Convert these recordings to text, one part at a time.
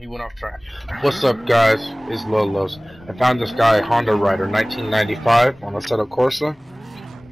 he went off track. What's up, guys? It's LOW-LOWS. I found this guy, Honda Rider, 1995, on Assetto Corsa,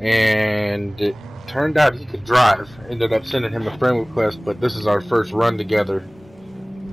and it turned out he could drive. Ended up sending him a friend request, but this is our first run together.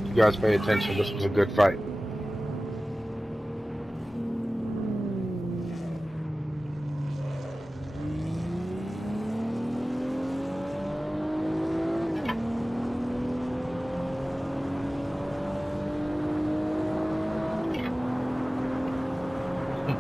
You guys pay attention. This was a good fight.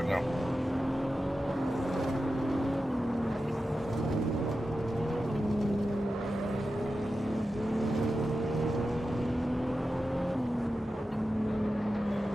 Alright, no.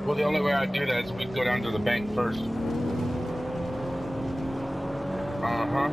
Well, the only way I'd do that is we'd go down to the bank first. Uh-huh.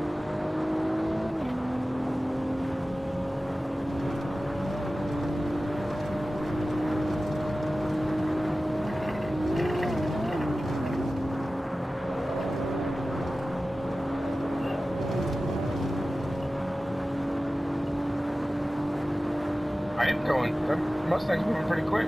I am going. That Mustang's moving pretty quick.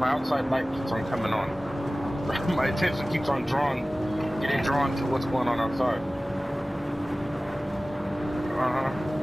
My outside light keeps on coming on. My attention keeps on drawn, getting drawn to what's going on outside. Uh-huh.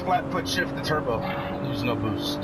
Flat foot shift the turbo. Use no boost.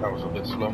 That was a bit slow.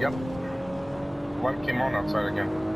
Yep. Light came on outside again.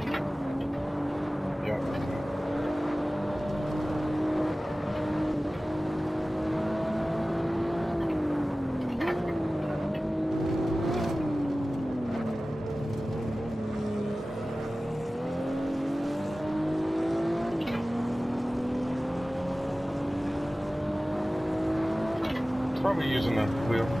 Probably using the wheel.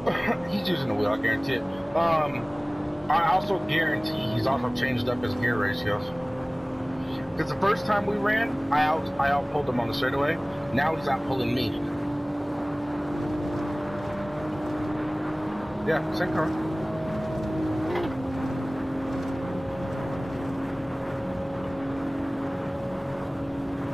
he's using the wheel, I guarantee it. Um, I also guarantee he's also changed up his gear ratios. Because the first time we ran, I out I out pulled him on the straightaway. Now he's out pulling me. Yeah, same car.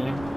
Или...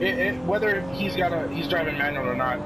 it, it, whether he's got a he's driving manual or not,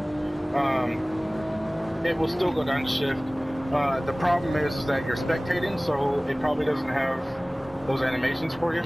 um, it will still go down shift. Uh, the problem is, is that you're spectating, so it probably doesn't have those animations for you.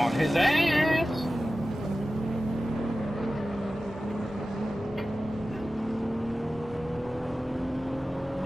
On his ass.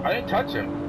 I didn't touch him.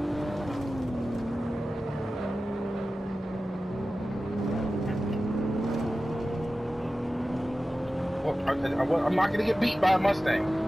Well, I, I'm not gonna get beat by a Mustang.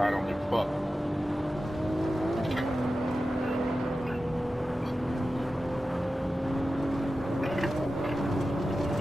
I don't give a fuck.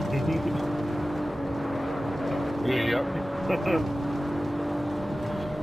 yep.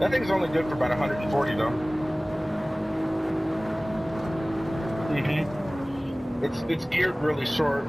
that thing's only good for about 140 though. Mm-hmm. It's it's geared really short.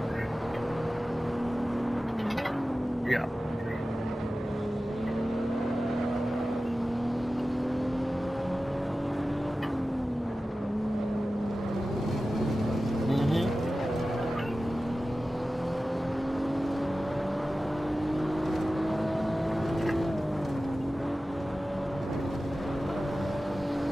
Yeah.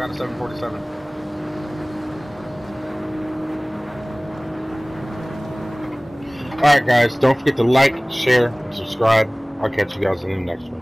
Got a 747. Alright guys, don't forget to like, share, and subscribe. I'll catch you guys in the next one.